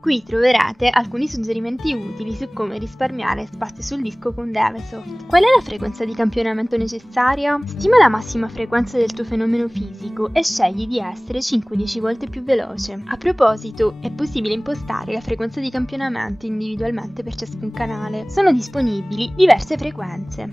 Qui troverete alcuni suggerimenti utili su come risparmiare spazio sul disco con Devesoft. Qual è la frequenza di campionamento necessaria? Stima la massima frequenza del tuo fenomeno fisico e scegli di essere 5-10 volte più veloce. A proposito, è possibile impostare la frequenza di campionamento individualmente per ciascun canale. Sono disponibili diverse frequenze.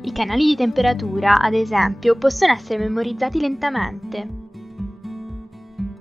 I canali di temperatura, ad esempio, possono essere memorizzati lentamente.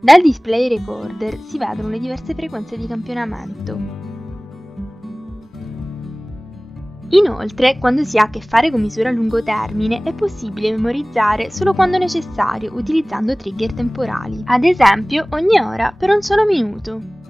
Dal display recorder si vedono le diverse frequenze di campionamento. Inoltre, quando si ha a che fare con misura a lungo termine, è possibile memorizzare solo quando necessario utilizzando trigger temporali, ad esempio ogni ora per un solo minuto.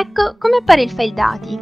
Ecco come appare il file dati.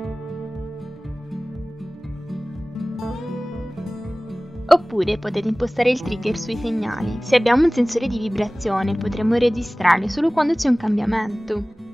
Oppure potete impostare il trigger sui segnali. Se abbiamo un sensore di vibrazione potremo registrare solo quando c'è un cambiamento.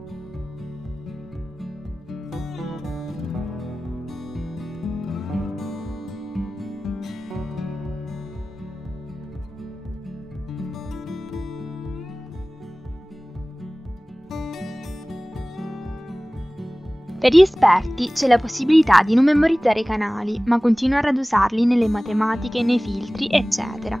Per gli esperti c'è la possibilità di non memorizzare i canali, ma continuare ad usarli nelle matematiche, nei filtri, eccetera.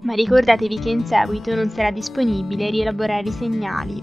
Ma ricordatevi che in seguito non sarà disponibile rielaborare i segnali.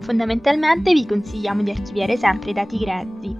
Fondamentalmente vi consigliamo di archiviare sempre i dati grezzi.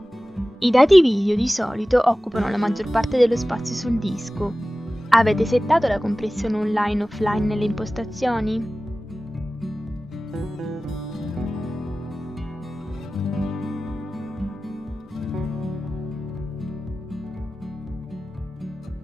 I dati video di solito occupano la maggior parte dello spazio sul disco, Avete settato la compressione online offline nelle impostazioni?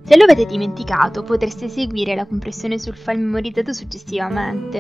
Se lo avete dimenticato, potreste eseguire la compressione sul file memorizzato successivamente.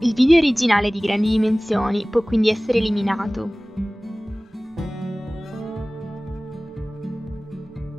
Il video originale di grandi dimensioni può quindi essere eliminato.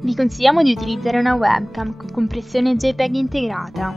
Vi consigliamo di utilizzare una webcam con compressione JPEG integrata.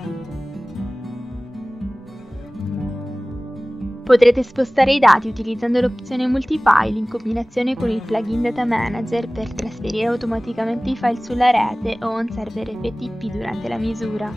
Potrete spostare i dati utilizzando l'opzione Multifile in combinazione con il plugin Data Manager per trasferire automaticamente i file sulla rete o un server FTP durante la misura.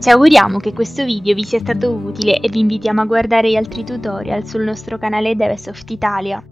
Ci auguriamo che questo video vi sia stato utile e vi invitiamo a guardare gli altri tutorial sul nostro canale Devesoft Italia.